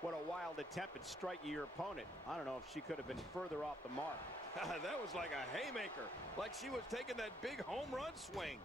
What a wild attempt at striking your opponent. I don't know if she could have been further off the mark. that was like a haymaker, like she was taking that big home run swing.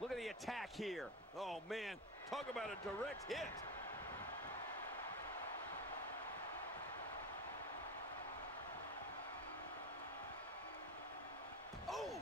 Look at the attack here. Oh, man, talk about a direct hit. Oh!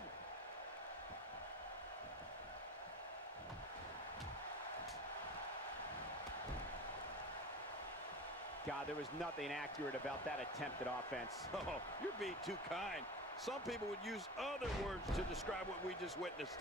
God, there was nothing accurate about that attempted offense. Oh, you're being too kind. Some people would use other words to describe what we just witnessed.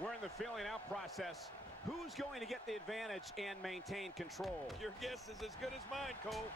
We're in the feeling out process. Who's going to get the advantage and maintain control? Your guess is as good as mine, Cole.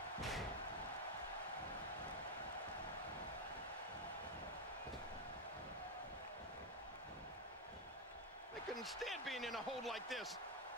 I couldn't stand being in a hold like this,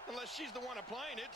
unless she's the one applying it.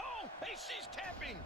Oh, hey, she's tapping.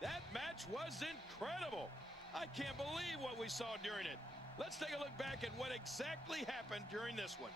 That match was incredible. I can't believe what we saw during it. Let's take a look back at what exactly happened during this one.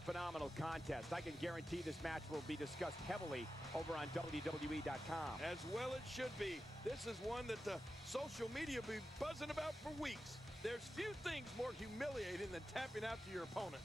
A phenomenal contest. I can guarantee this match will be discussed heavily over on WWE.com. As well it should be. This is one that the social media will be buzzing about for weeks. There's few things more humiliating than tapping out to your opponent.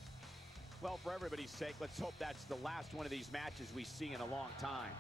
Well, for everybody's sake, let's hope that's the last one of these matches we see in a long time.